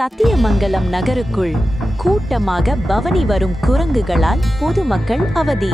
சத்தியமங்கலம் நகருக்குள் கூட்டமாக பவனி வரும் குரங்குகளால் பொதுமக்கள் அவதி.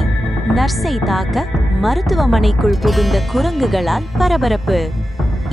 நர்ஸை தாக்க மருத்துவமனைக்குள் புகுந்த குரங்குகளால் பரபரப்பு.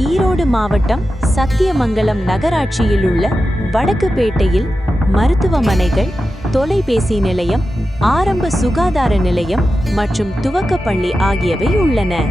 ஈரோடு மாவட்டம் சத்தியமங்கலம் நகராட்சியில் உள்ள வடக்குப்பேட்டையில் மருத்துவமனைகள் தொலைபேசி நிலையம் ஆரம்ப சுகாதார நிலையம் மற்றும் துவக்கப்பள்ளி ஆகியவை உள்ளன.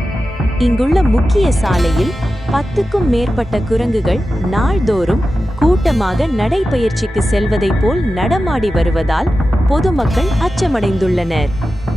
இங்குள்ள முக்கிய சாலையில் பத்துக்கும் மேற்பட்ட குரங்குகள் நாள்தோறும் கூட்டமாக நடைபயிற்சிக்கு செல்வதைப் போல் நடமாடி வருவதால் பொதுமக்கள் அச்சமடைந்துள்ளனர்.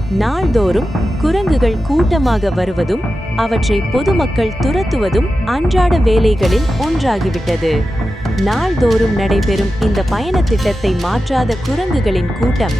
நாள்தோறும் குரங்குகள் கூட்டமாக வருவதும் அவற்றை பொதுமக்கள் துரத்துவதும் அன்றாட வேலைகளில் ஒன்றாகிவிட்டது. நாள்தோறும் நடைபெறும் இந்த பயணத் திட்டத்தை மாற்றாத குரங்குகளின் கூட்டம்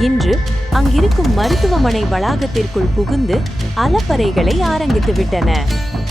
இன்று அங்கிருக்கும் மருத்துவமனை வளாகத்திற்குள் புகுந்து அலப்பறைகளை ஆரம்பித்துவிட்டன.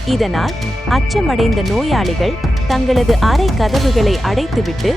இதனால் அச்சமடைந்த நோயாளிகள் தங்களது அறை கதவுகளை அடைத்துவிட்டு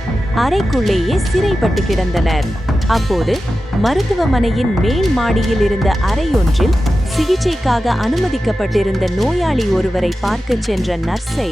அறைக்குள்ளேயே சிறைப்பட்டு கிடந்தனர். அப்போது மருத்துவமனையின் மேல் மாடியில் இருந்த அறையொன்றில் சிகிச்சைக்காக அனுமதிக்கப்பட்டிருந்த நோயாளி ஒருவரை பார்க்கச் சென்ற நர்ஸை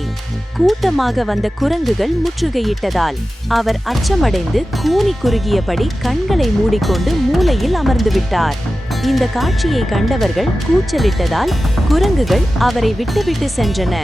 கூட்டமாக வந்த குரங்குகள் முற்றுகையிட்டதால் அவர் அச்சமடைந்து கூனி குறுகியபடி கண்களை மூடிக்கொண்டு மூலையில் அமர்ந்து விட்டார். இந்த காட்சியை கண்டவர்கள் கூச்சலிட்டதால் குரங்குகள் அவரை விட்டுவிட்டு சென்றன.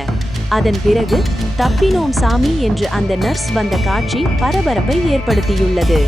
அதன் பிறகு தப்பினோம் சாமி என்று அந்த நர்ஸ் வந்த காட்சி பரபரப்பை ஏற்படுத்தியுள்ளது.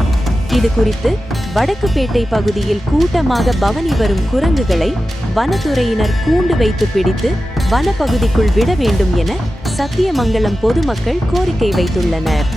இது குறித்து வடக்குப்பேட்டை பகுதியில் கூட்டமாக பவனி வரும் குரங்குகளை வனத்துறையினர் கூண்டு வைத்து பிடித்து வனப்பகுதிக்குள் விட வேண்டும் என சத்தியமங்கலம் பொதுமக்கள் கோரிக்கை வைத்துள்ளனர்.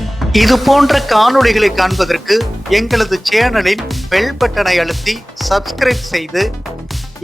இது போன்ற காணொளிகளை காண்பதற்கு எங்களது சேனலின் பெல் பட்டனை அழுத்தி சப்ஸ்கிரைப் செய்து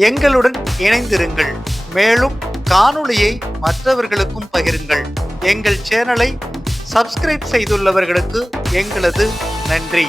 எங்களுடன் இணைந்திருங்கள். மேலும் காணொளியை மற்றவர்களுக்கும் பகிருங்கள். எங்கள் சேனலை சப்ஸ்கிரைப் செய்துள்ளவர்களுக்கு எங்களது நன்றி.